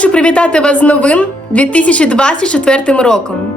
привітати вас з новим 2024 роком.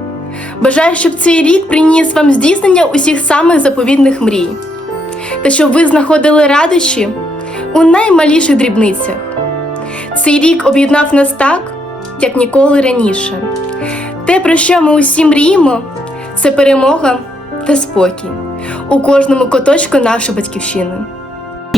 Бажаю, щоб цей рік приніс вам здійснення усіх самих заповідних мрій, та щоб ви знаходили радощі у наймаліших дрібницях. Цей рік об'єднав нас так, як ніколи раніше. Те, про що ми усі мріємо, це перемога та спокій у кожному куточку нашої батьківщини.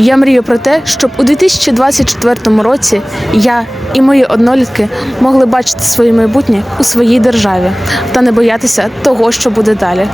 Я мрію про те, щоб у 2024 році я і мої однолітки могли бачити своє майбутнє у своїй державі та не боятися того, що буде далі.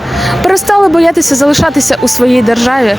Перестали боятися залишатися у своїй державі,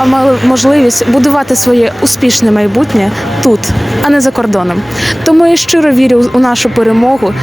а мали можливість будувати своє успішне майбутнє тут, а не за кордоном. Тому я щиро вірю у нашу перемогу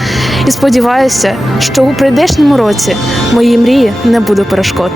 і сподіваюся, що у прийдешньому році моїй мрії не буде перешкод.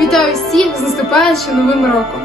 Вітаю всіх з наступаючим новим роком.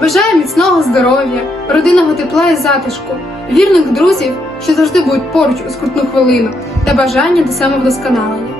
Бажаю міцного здоров'я, родинного тепла і затишку, вірних друзів, що завжди будуть поруч у скрутну хвилину, та бажання до самовдосконалення.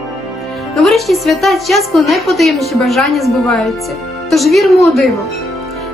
Новорічні свята час, коли найпотаємніші бажання збуваються. Тож віримо у диво.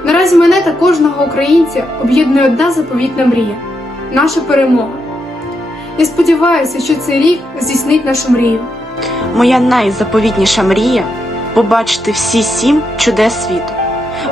Наразі мене та кожного українця об'єднує одна заповітна мрія наша перемога. Я сподіваюся, що цей рік здійснить нашу мрію. Моя найзаповітніша мрія побачити всі сім чудес світу.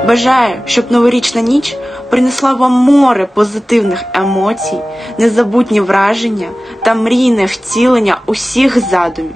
Бажаю, щоб новорічна ніч принесла вам море позитивних емоцій, незабутні враження та мрійне втілення усіх задумів.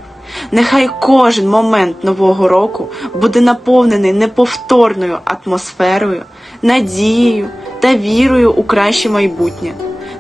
Нехай кожен момент нового року буде наповнений неповторною атмосферою, надією та вірою у краще майбутнє.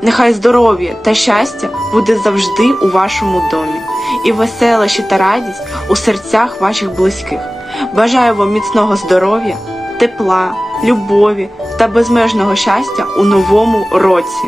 Нехай здоров'я та щастя буде завжди у вашому домі, і веселощі та радість у серцях ваших близьких. Бажаю вам міцного здоров'я, тепла, любові та безмежного щастя у новому році.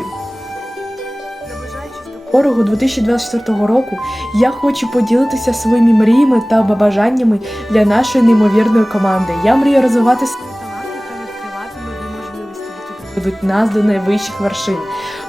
Порогу 2024 року я хочу поділитися своїми мріями та бажаннями для нашої неймовірної команди. Я мрію розвивати свої таланти та відкривати нові можливості, які приведуть нас до найвищих вершин.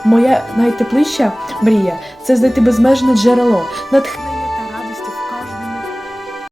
Моя найтепліша мрія це знайти безмежне джерело, натхнення